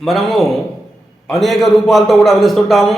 మనము అనేక రూపాలతో కూడా వెలుస్తుంటాము.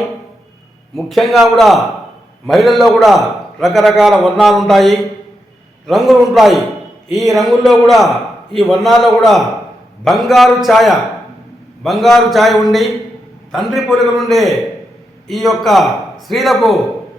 ముఖ్యంగా కూడా మహిళల్లో కూడా రకరకాల వర్ణాలు ఉంటాయి రంగులు ఉంటాయి ఈ రంగుల్లో కూడా ఈ వర్ణాల్లో కూడా బంగారు ఛాయ బంగారు ఛాయ ఉండి తండ్రి పోలికలుండే ఈ యొక్క స్త్రీలకు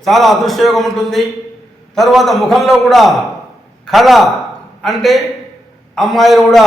చాలా అదృష్టయోగం ఉంటుంది. తర్వాత ముఖంలో కూడా కళ అంటే అమ్మాయిలు కూడా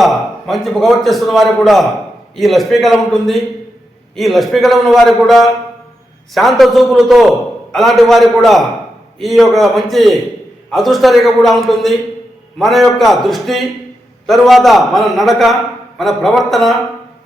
మంచి ముఖవర్చస్తున్న వారికి కూడా ఈ లక్ష్మీకళ ఉంటుంది. ఈ లక్ష్మీకళం వారు కూడా శాంత చూపులతో అలాంటి వారు కూడా ఈ యొక్క మంచి అదృష్టరేఖ కూడా ఉంటుంది. మన యొక్క దృష్టి తరువాత మన నడక మన ప్రవర్తన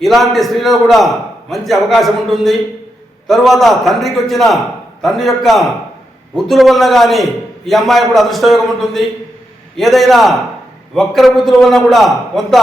ఇలాంటి స్త్రీలో కూడా మంచి అవకాశం ఉంటుంది. తరువాత తండ్రికి వచ్చిన తండ్రి యొక్క బుద్ధుల వల్ల కానీ ఈ అమ్మాయి కూడా అదృష్టయోగం ఉంటుంది. ఏదైనా వక్ర బుద్ధుల వలన కూడా కొంత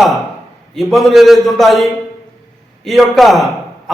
ఇబ్బందులు ఏదైతే ఉంటాయి ఈ యొక్క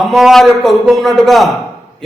అమ్మవారి యొక్క రూపం ఉన్నట్టుగా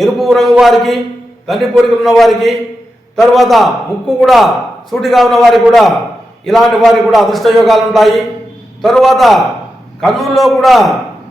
ఎరుపు రంగు వారికి తండ్రి పోలికలు ఉన్న వారికి తర్వాత ముక్కు కూడా సూటిగా ఉన్న వారికి కూడా ఇలాంటి వారికి కూడా అదృష్ట యోగాలు ఉంటాయి. తరువాత కన్నుల్లో కూడా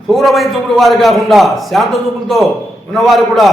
శూరమైన చూపులు వారి కాకుండా శాంత చూపులతో ఉన్నవారు కూడా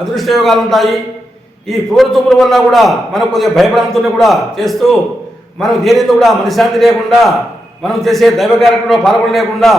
అదృష్ట యోగాలు ఉంటాయి. ఈ క్రూర చూపుల వల్ల కూడా మనకు కొద్దిగా భయపడంతో కూడా చేస్తూ మనం దేనితో కూడా మనశ్శాంతి లేకుండా మనం చేసే దైవ కార్యక్రమంలో పాల్గొనలేకుండా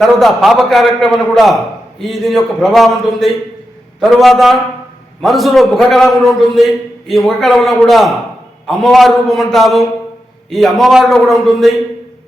తర్వాత పాప కార్యక్రమం కూడా ఈ దీని యొక్క ప్రభావం ఉంటుంది. తరువాత మనసులో ముఖకళం కూడా ఉంటుంది. ఈ ముఖకళంలో కూడా అమ్మవారి రూపం అంటాము. ఈ అమ్మవారిలో కూడా ఉంటుంది.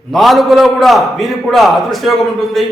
నాలుగులో కూడా వీరికి కూడా అదృష్టయోగం ఉంటుంది.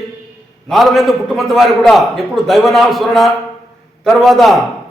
నాలుగైదు కుటుంబంత వారికి కూడా ఎప్పుడు దైవనా సురణ తర్వాత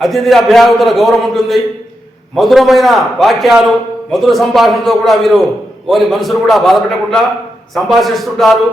అతిథి అభ్యాగతుల గౌరవం ఉంటుంది. మధురమైన వాక్యాలు మధుర సంభాషణతో కూడా వీరు వారి మనసును కూడా బాధపెట్టకుండా సంభాషిస్తుంటారు.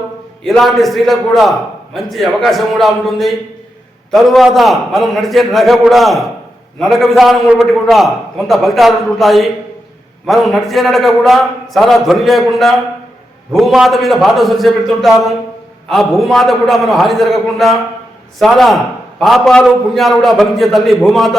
ఇలాంటి స్త్రీలకు కూడా మంచి అవకాశం కూడా ఉంటుంది. తరువాత మనం నడిచే నడక కూడా నడక విధానం కూడా బట్టి కూడా కొంత ఫలితాలు ఉంటుంటాయి మనం నడిచే నడక కూడా చాలా ధ్వని లేకుండా భూమాత మీద బాధ పెడుతుంటాము. ఆ భూమాత కూడా మనం హాని జరగకుండా చాలా పాపాలు పుణ్యాలు కూడా భరించే తల్లి భూమాత.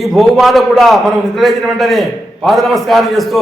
ఈ భూమాత కూడా మనం నిద్రలేచిన వెంటనే పాద నమస్కారం చేస్తూ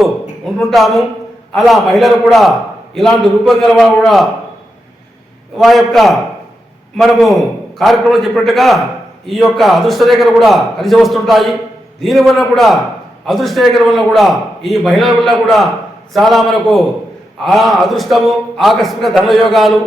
ఉంటుంటాము. అలా మహిళలు కూడా ఇలాంటి రూపం గల కూడా వారి యొక్క మనము కార్యక్రమం చెప్పినట్టుగా ఈ యొక్క అదృష్ట రేఖలు కూడా కలిసి వస్తుంటాయి. దీనివల్ల కూడా అదృష్ట రేఖల వల్ల కూడా ఈ మహిళల వల్ల కూడా చాలా మనకు ఆ అదృష్టము ఆకస్మిక ధనయోగాలు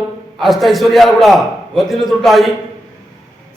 అష్టైశ్వర్యాలు కూడా వర్ధిల్లుతుంటాయి.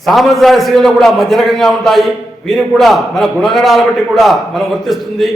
సామర్థ్య స్త్రీలు కూడా మధ్యరకంగా ఉంటాయి. వీరికి కూడా మన గుణగణాల బట్టి కూడా మనం వర్తిస్తుంది.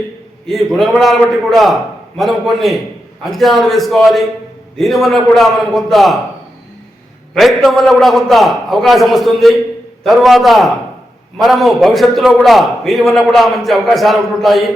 ఈ గుణగణాల బట్టి కూడా మనం కొన్ని అంచనాలు వేసుకోవాలి. దీనివల్ల కూడా మనం కొంత ప్రయత్నం వల్ల కూడా కొంత అవకాశం వస్తుంది. తరువాత మనము భవిష్యత్తులో కూడా వీరి వల్ల కూడా మంచి అవకాశాలు ఉంటుంటాయి.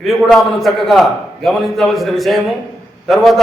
ఇవి కూడా మనం చక్కగా గమనించవలసిన విషయము. తర్వాత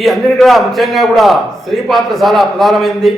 ఈ అన్నిటి కూడా ముఖ్యంగా కూడా స్త్రీ పాత్ర చాలా ప్రధానమైంది.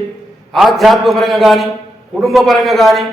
ఆధ్యాత్మికపరంగా కానీ కుటుంబపరంగా కానీ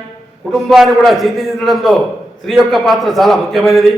కుటుంబాన్ని కూడా తీర్చిదిద్దడంలో స్త్రీ యొక్క పాత్ర చాలా ముఖ్యమైనది.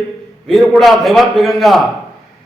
వీరు కూడా దైవాత్మికంగా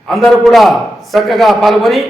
అందరూ కూడా చక్కగా పాల్గొని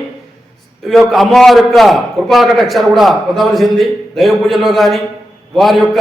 యొక్క అమ్మవారి యొక్క కృపాకటాక్షాలు కూడా పొందవలసింది. దైవ పూజల్లో కానీ వారి యొక్క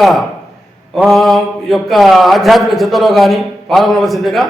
యొక్క ఆధ్యాత్మిక చింతలో కానీ పాల్గొనవలసిందిగా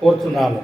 కోరుతున్నాను.